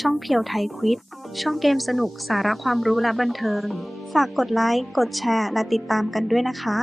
ช่องเพียวไทยควิด ช่องเกมสนุกสาระความรู้และบันเทิง ฝากกดไลค์ กดแชร์ และติดตามกันด้วยนะคะ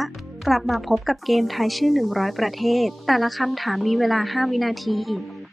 กลับมาพบกับเกมทายชื่อ 100 ประเทศ แต่ละคำถามมีเวลา 5 วินาที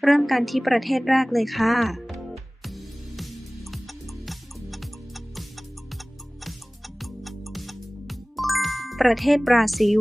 เริ่มกันที่ประเทศแรกเลยค่ะ ประเทศบราซิล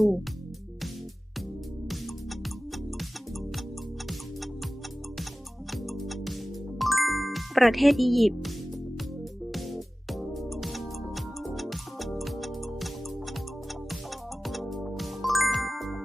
ประเทศอียิปต์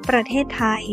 ประเทศไทย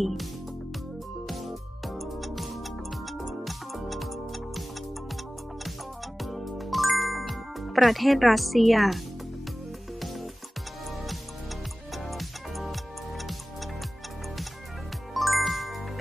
ประเทศรัสเซีย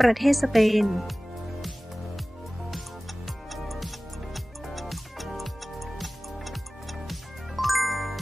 ประเทศสเปน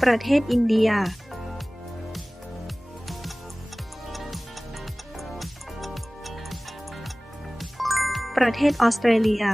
ประเทศอินเดียประเทศออสเตรเลีย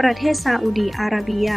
ประเทศซาอุดีอาระเบีย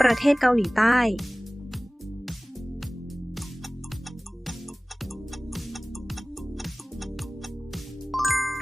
ประเทศเกาหลีใต้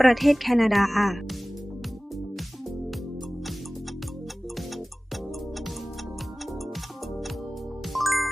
ประเทศแคนาดา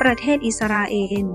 ประเทศอิสราเอล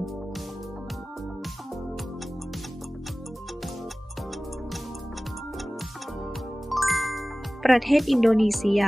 ประเทศอินโดนีเซีย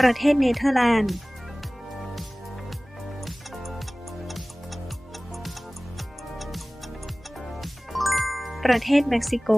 ประเทศเนเธอร์แลนด์ ประเทศเม็กซิโก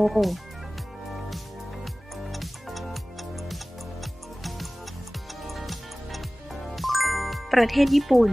ประเทศญี่ปุ่น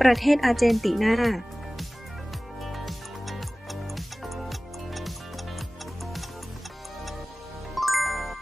ประเทศอาร์เจนตินา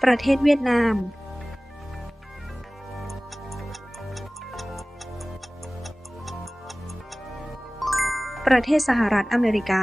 ประเทศเวียดนาม ประเทศสหรัฐอเมริกา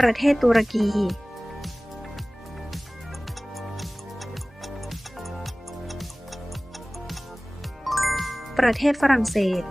ประเทศตุรกี ประเทศฝรั่งเศส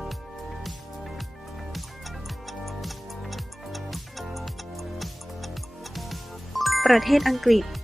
ประเทศอังกฤษ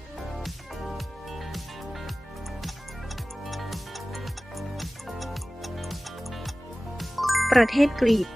ประเทศกรีก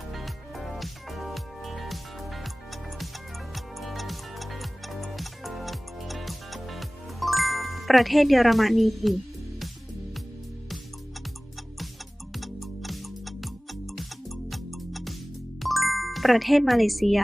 ประเทศเยอรมนี ประเทศมาเลเซีย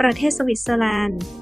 ประเทศสวิตเซอร์แลนด์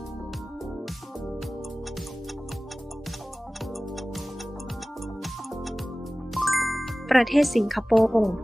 ประเทศสิงคโปร์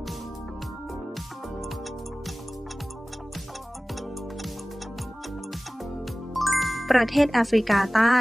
ประเทศแอฟริกาใต้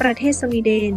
ประเทศสวีเดน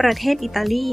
ประเทศอิตาลี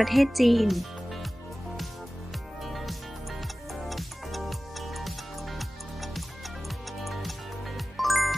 ประเทศจีน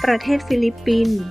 ประเทศฟิลิปปินส์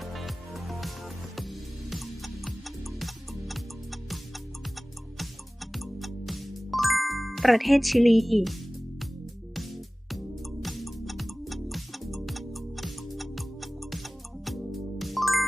ประเทศชิลี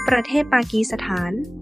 ประเทศปากีสถาน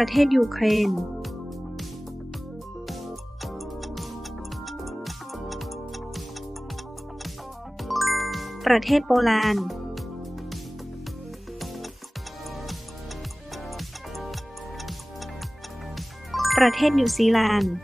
ประเทศยูเครนประเทศโปแลนด์ ประเทศนิวซีแลนด์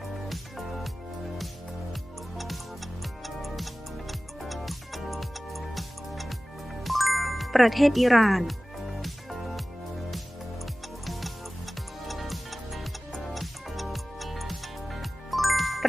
ประเทศอิหร่าน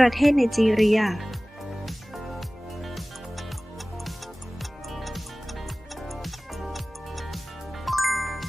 ประเทศไนจีเรีย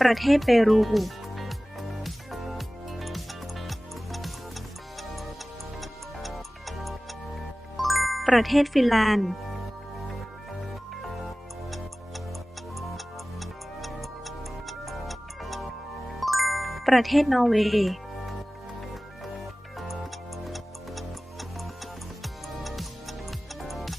ประเทศเปรู ประเทศฟินแลนด์ ประเทศนอร์เวย์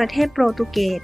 ประเทศโปรตุเกส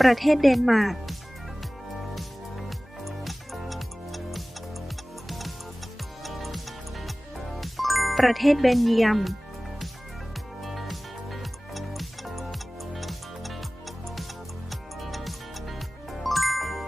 ประเทศเดนมาร์ก ประเทศเบนเยียม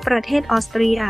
ประเทศออสเตรีย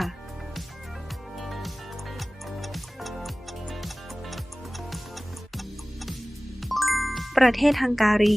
ประเทศฮังการี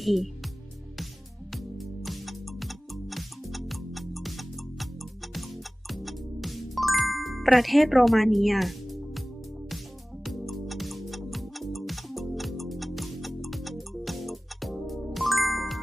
ประเทศโรมาเนีย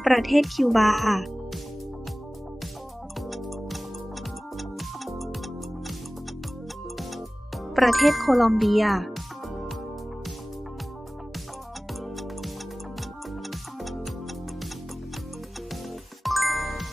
ประเทศคิวบา ประเทศโคลอมเบีย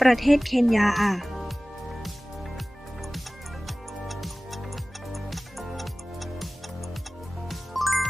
ประเทศเคนยา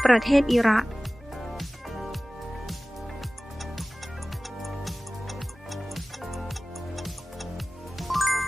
ประเทศอิรัก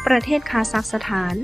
ประเทศคาซัคสถาน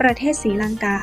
ประเทศศรีลังกา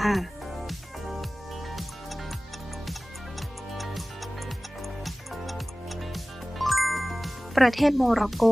ประเทศโมร็อกโก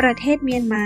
ประเทศเมียนมา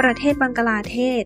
ประเทศบังกลาเทศ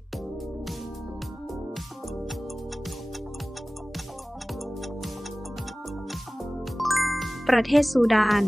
ประเทศซูดาน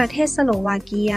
ประเทศสโลวาเกีย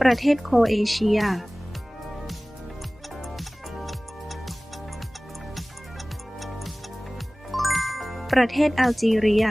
ประเทศโคเอเชีย ประเทศแอลจีเรีย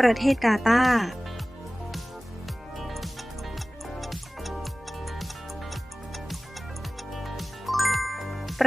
ประเทศกาตาร์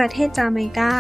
ประเทศจาเมกา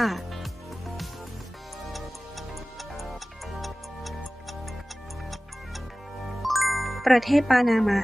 ประเทศปานามา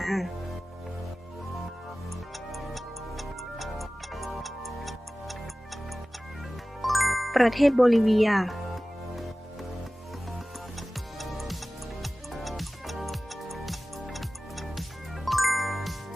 ประเทศโบลิเวีย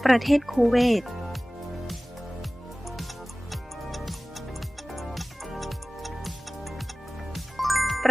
ประเทศคูเวต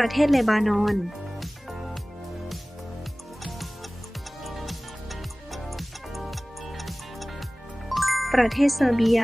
ประเทศเลบานอนประเทศเซอร์เบีย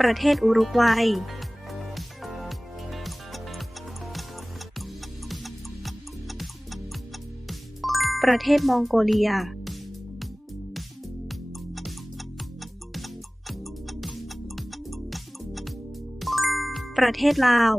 ประเทศอุรุกวัย ประเทศมองโกเลีย ประเทศลาว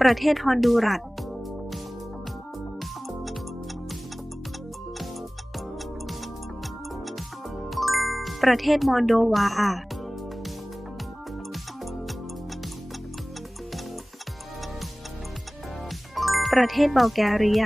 ประเทศฮอนดูรัส ประเทศมอลโดวา ประเทศบัลแกเรีย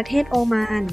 ประเทศโอมาน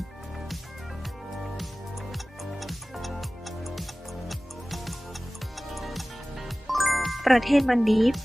ประเทศมันดีฟ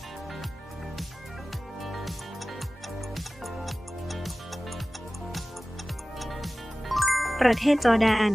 ประเทศจอร์แดน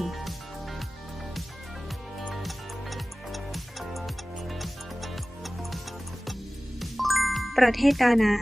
ประเทศกานา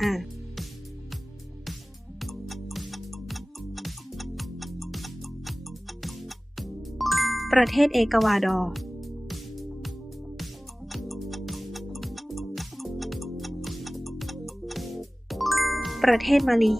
ประเทศเอกวาดอร์ประเทศมาลี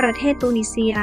ประเทศตูนิเซีย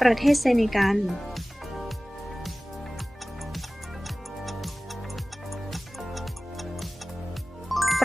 ประเทศเซเนกัล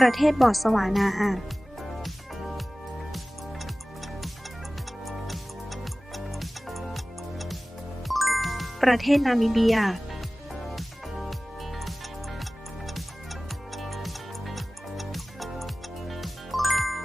ประเทศบอตสวานาประเทศนามิเบีย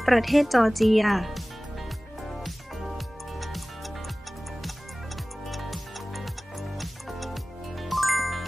ประเทศจอร์เจีย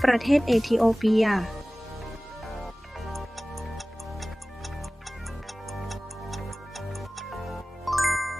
ประเทศเอธิโอเปีย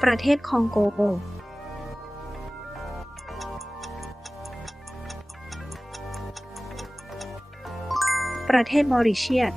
ประเทศคองโกประเทศมอริเชียส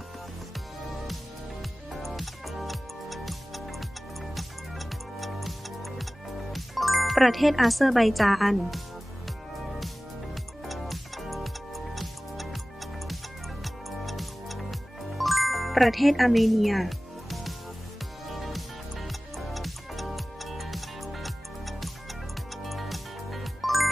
ประเทศอาเซอร์ไบจาน ประเทศอาร์เมเนีย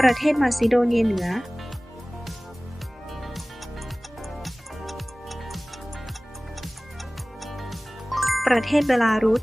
ประเทศมาซิโดเนียเหนือประเทศเบลารุส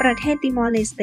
ประเทศติมอร์เลสเต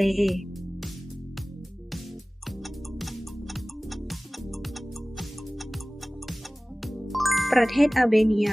ประเทศอาร์เบเนีย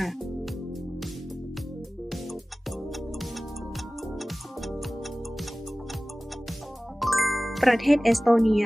ประเทศเอสโตเนีย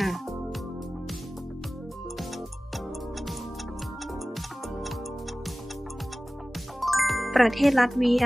ประเทศลัตเวีย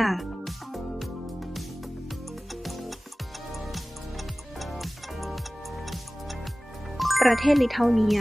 ประเทศลิทัวเนีย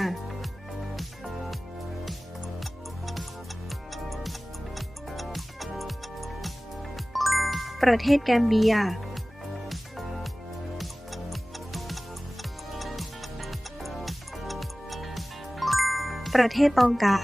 ประเทศแกมเบีย ประเทศตองกา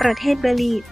ประเทศเบลีด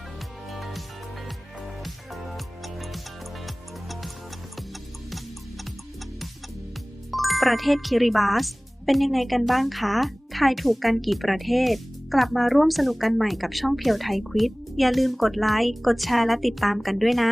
ประเทศคิริบาส เป็นยังไงกันบ้างคะ ทายถูกกันกี่ประเทศ กลับมาร่วมสนุกกันใหม่กับช่องเพียวไทยควิด อย่าลืมกดไลค์ กดแชร์และติดตามกันด้วยนะ